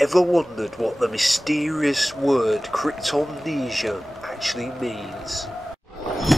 Ever wondered what the mysterious word cryptomnesia actually means?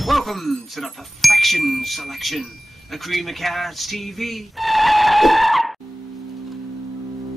Welcome to the Perfection Selection, a Cream of Cards TV.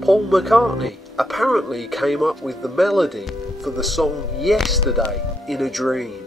Paul McCartney apparently came up with the melody for the song Yesterday in a Dream.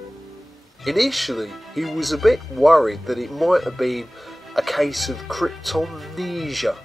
Initially, he was a bit worried that it might have been a case of cryptomnesia,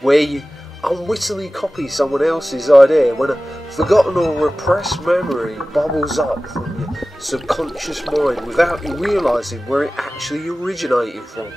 where you unwittingly copy someone else's idea when a forgotten or repressed memory bubbles up from your subconscious mind without you realising where it actually originated from,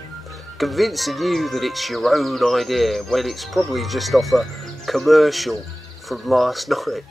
convincing you that it's your own idea when it's probably just off a commercial from last night.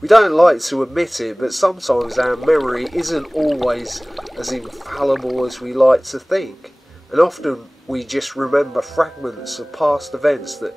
We don't like to admit it, but sometimes our memory isn't always as infallible as we like to think, and often we just remember fragments of past events that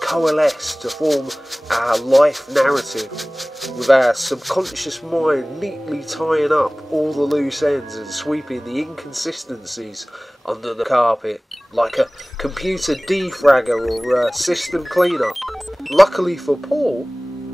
coalesce to form our life narrative, with our subconscious mind neatly tying up all the loose ends and sweeping the inconsistencies under the carpet, like a computer defragger or a system cleanup. Luckily for Paul,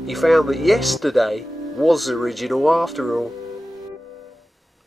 he found that yesterday was original after all.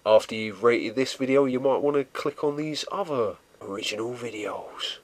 After you've rated this video, you might want to click on these other original videos.